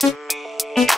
To me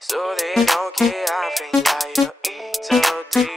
So they know que I feel like you eat so deep.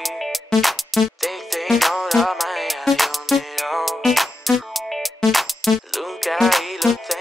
They they know that my yo me know Luka y lo they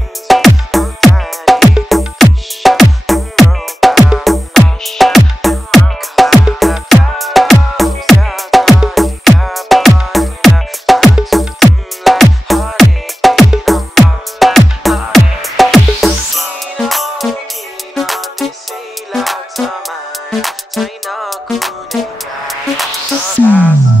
Raaji,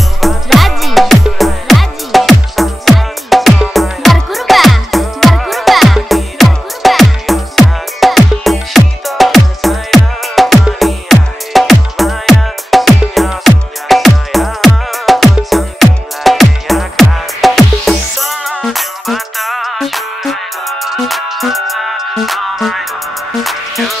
So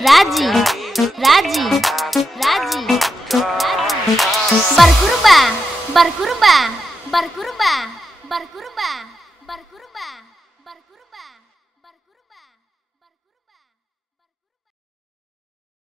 Raji, Raji, Raji, Raji. Berkurba, berkurba, berkurba, berkurba.